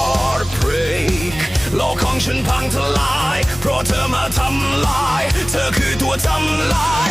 Heartbreak โลกของฉันพังทลาย เพราะเธอมาทำลาย เธอคือ วทำลาย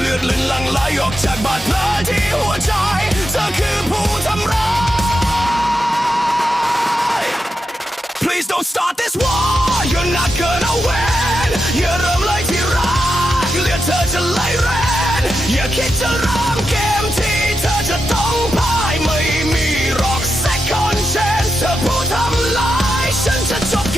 เลือดลื่นหลังไหลออกจากบาดแผลที่หัวใจ เธอคือ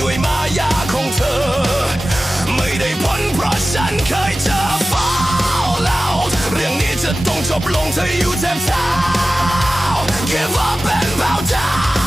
ด้วยมายาของเธอ ไม่ได้ผลเพราะฉันเคยเจอ fall out เรื่องนี้จะต้องจบลงเธออยู่เจ็บเท้า give up and bow down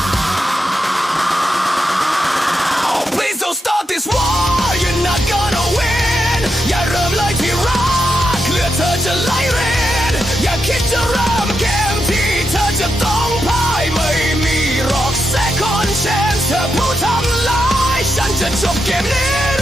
give me.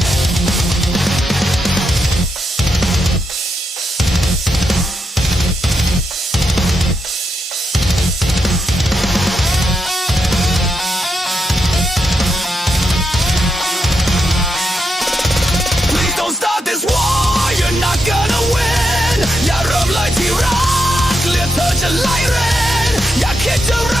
Jesteś liarem, jakie to